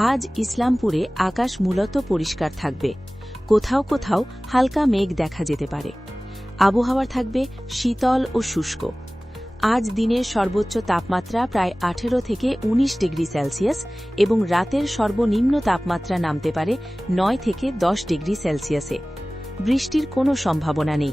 আজ ইসলামপুরে আকাশ মূলত পরিষ্কার থাকবে। কোথাও কোথাও হালকা মেঘ দেখা যেতে পারে। আবহাওয়া থাকবে শীতল ও শুষ্ক। আজ দিনের সর্বোচ্চ তাপমাত্রা প্রায় আঠেরো থেকে ১৯ ডিগ্রি সেলসিয়াস এবং রাতের সর্বনিম্ন তাপমাত্রা নামতে পারে নয় থেকে দশ ডিগ্রি সেলসিয়াসে। বৃষ্টির কোনো সম্ভাবনা নেই।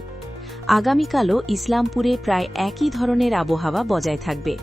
আগামীকালও ইসলামপুরে প্রায় একই ধরনের আবহাওয়া বজায় থাকবে।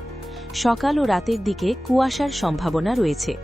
সকাল ও রাতের দিকে কুয়াশার সম্ভাবনা রয়েছে।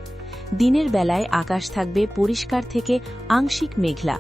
দিনের বেলায় আকাশ থাকবে পরিষ্কার থেকে আংশিক মেঘলা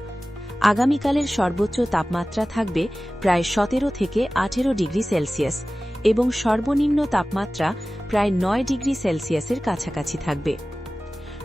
আগামীকালের সর্বোচ্চ তাপমাত্রা থাকবে প্রায় সতেরো থেকে আঠেরো ডিগ্রি সেলসিয়াস এবং সর্বনিম্ন তাপমাত্রা প্রায় নয় ডিগ্রি সেলসিয়াসের কাছাকাছি থাকবে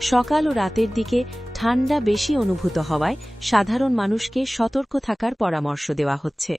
সকাল ও রাতের দিকে ঠান্ডা বেশি অনুভূত হওয়ায় সাধারণ মানুষকে সতর্ক থাকার পরামর্শ দেওয়া হচ্ছে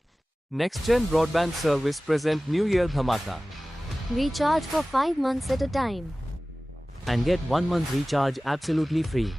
Next Gen Broadband Service present New Year Dhamaka. Recharge for 5 months at a time. And get one month recharge absolutely free.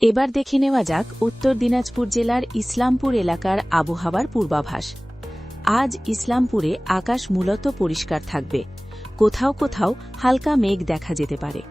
এবার দেখে নেওয়া যাক উত্তর দিনাজপুর জেলার ইসলামপুর এলাকার আবহাওয়ার পূর্বাভাস। আজ ইসলামপুরে আকাশ মূলত পরিষ্কার থাকবে। কোথাও কোথাও হালকা মেঘ দেখা যেতে পারে।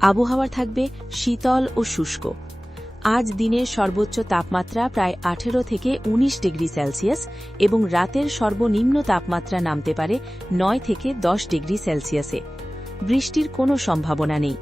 আবহাওয়া থাকবে শীতল ও শুষ্ক। আজ দিনের সর্বোচ্চ তাপমাত্রা প্রায় আঠেরো থেকে ১৯ ডিগ্রি সেলসিয়াস এবং রাতের সর্বনিম্ন তাপমাত্রা নামতে পারে নয় থেকে দশ ডিগ্রি সেলসিয়াসে। বৃষ্টির কোনো সম্ভাবনা নেই।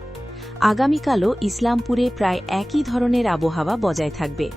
আগামীকালও ইসলামপুরে প্রায় একই ধরনের আবহাওয়া বজায় থাকবে।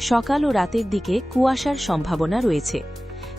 সকাল ও রাতের দিকে কুয়াশার সম্ভাবনা রয়েছে।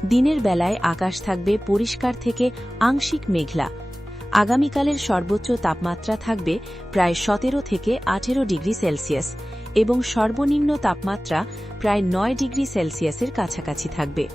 দিনের বেলায় আকাশ থাকবে পরিষ্কার থেকে আংশিক মেঘলা। আগামীকালের সর্বোচ্চ তাপমাত্রা থাকবে প্রায় সতেরো থেকে আঠেরো ডিগ্রি সেলসিয়াস এবং সর্বনিম্ন তাপমাত্রা প্রায় নয় ডিগ্রি সেলসিয়াসের কাছাকাছি থাকবে।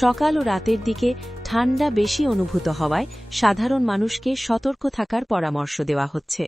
সকাল ও রাতের দিকে ঠান্ডা বেশি অনুভূত হওয়ায় সাধারণ মানুষকে সতর্ক থাকার পরামর্শ দেওয়া হচ্ছে।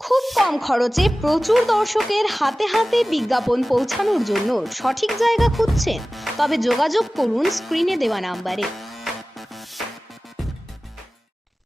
খুব কম খরচে প্রচুর দর্শকের হাতে হাতে বিজ্ঞাপন পৌঁছানোর জন্য সঠিক জায়গা খুঁজছেন। তবে যোগাযোগ করুন স্ক্রিনে দেওয়া নাম্বারে।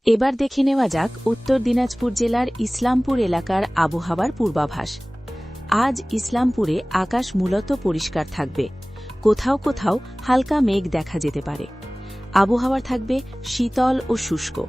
এবার দেখে নেওয়া যাক উত্তর দিনাজপুর জেলার ইসলামপুর এলাকার আবহাওয়ার পূর্বাভাস। আজ ইসলামপুরে আকাশ মূলত পরিষ্কার থাকবে। কোথাও কোথাও হালকা মেঘ দেখা যেতে পারে। আবহাওয়া থাকবে শীতল ও শুষ্ক।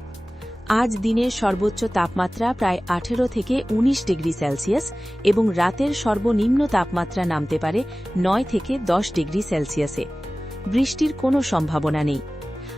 আজ দিনের সর্বোচ্চ তাপমাত্রা প্রায় আঠেরো থেকে ১৯ ডিগ্রি সেলসিয়াস এবং রাতের সর্বনিম্ন তাপমাত্রা নামতে পারে নয় থেকে দশ ডিগ্রি সেলসিয়াসে। বৃষ্টির কোনো সম্ভাবনা নেই।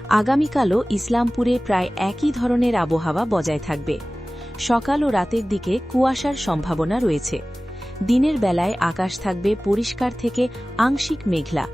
আগামীকালও ইসলামপুরে প্রায় একই ধরনের আবহাওয়া বজায় থাকবে। সকাল ও রাতের দিকে কুয়াশার সম্ভাবনা রয়েছে। দিনের বেলায় আকাশ থাকবে পরিষ্কার থেকে আংশিক মেঘলা।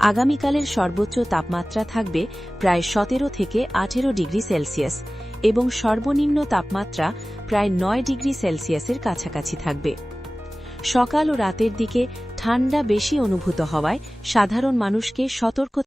আগামীকালের সর্বোচ্চ তাপমাত্রা থাকবে প্রায় সতেরো থেকে আঠেরো ডিগ্রি সেলসিয়াস এবং সর্বনিম্ন তাপমাত্রা প্রায় নয় ডিগ্রি সেলসিয়াসের কাছাকাছি থাকবে। সকাল ও রাতের দিকে ঠান্ডা বেশি অনুভূত হওয়ায় সাধারণ মানুষকে সতর্ক